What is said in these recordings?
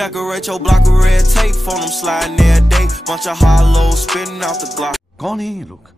Decorate your block with red tape, phone them sliding every day. Bunch of hollows spitting out the Glock. कौन है ये लोग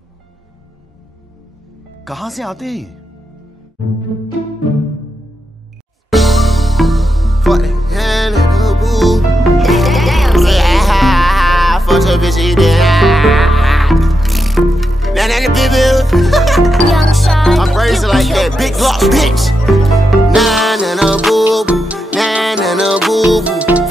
कहां से आते हैं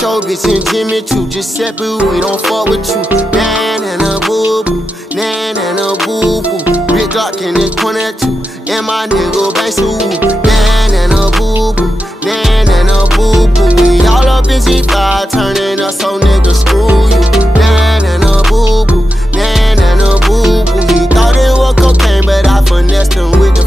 your bitch and Jimmy Choo. Giuseppe, we don't fuck with you. Nah, nah, nah, boo boo. Nah, nah, nah, boo boo. Big Glock and it's point at you. And my nigga bang so Nah, nah, nah, boo boo. Nah, nah, nah, boo boo. We all up in Z5 turning up so nigga screw you. Nah, nah, nah, boo boo. Nah, nah, nah, boo boo. He thought it was cocaine, but I finessed him with the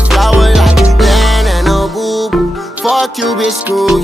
flower like nah, nah, nah, boo boo. Fuck you, bitch, screw you.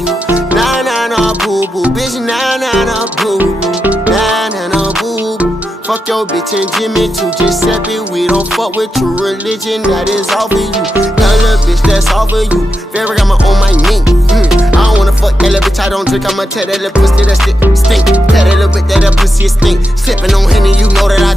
Boo boo. Bitch, nah, nah, nah, boo boo. Nah, nah, nah, boo boo. Fuck your bitch and Jimmy Choo. Giuseppe, we don't fuck with true religion. That is all for you. Little bitch, that's all for you. Very got my on my knee. Mm. I don't wanna fuck little bitch. I don't drink. I'ma tell that little pussy that stink. Tell that little bitch that that pussy stink. Sipping on Henny, you know that I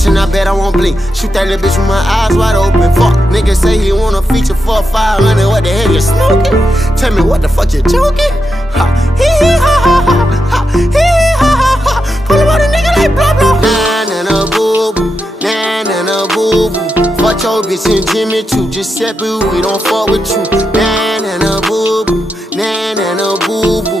bitch and I bet I won't blink. Shoot that little bitch with my eyes wide open. Fuck, nigga say he want a feature for 500. What the hell you smoking? Tell me what the fuck you joking? Ha, hee hee ha ha ha. Ha, hee hee ha ha ha. Pull about a nigga like blah blah. Nah, nah, nah, boo boo. Nah, nah, nah, boo boo. Fuck your bitch and Jimmy Choo. Giuseppe, we don't fuck with you. Nah, nah, nah, boo boo. Nah, nah, nah, boo boo.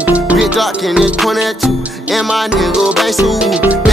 Big Glock and it's point at you. And my nigga bang so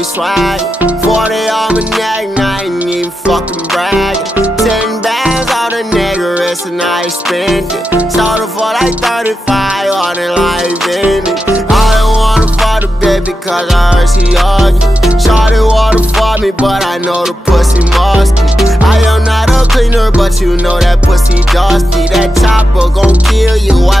we swag. 40 on my neck, not even fucking bragging. 10 bands on the nigga and I spent it. Sold it for like 35 on it like Vinny. I don't wanna fuck the bed because I heard she argue. Shawty wanna fuck me, but I know the pussy musky. I am not a cleaner, but you know that pussy dusty. That chopper gon' kill you. I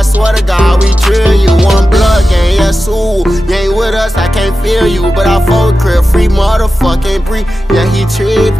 swear to God, we drill you. One blood gang, yes, ooh. Ain't us, I can't feel you. But I fuck crib, free motherfucking breed. Yeah, he trippin'.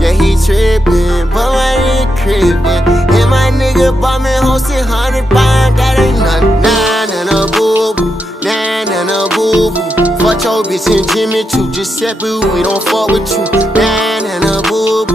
Yeah, he trippin'. But my nigga crippin'. And my nigga bumming, hosting 100 pound. That ain't nothing. Nah, nah, nah, boo. Nah, nah, nah, boo. Fuck your bitch and Jimmy Choo. Giuseppe, we don't fuck with you. Nah, nah, nah, boo.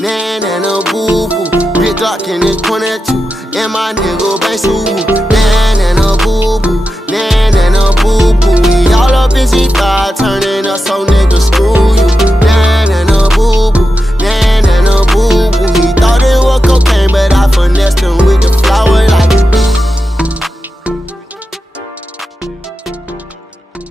Nah, nah, nah, boo boo. Big Glock and it's point at you. And my nigga bang so Nah, nah, nah, boo boo. Nah, nah,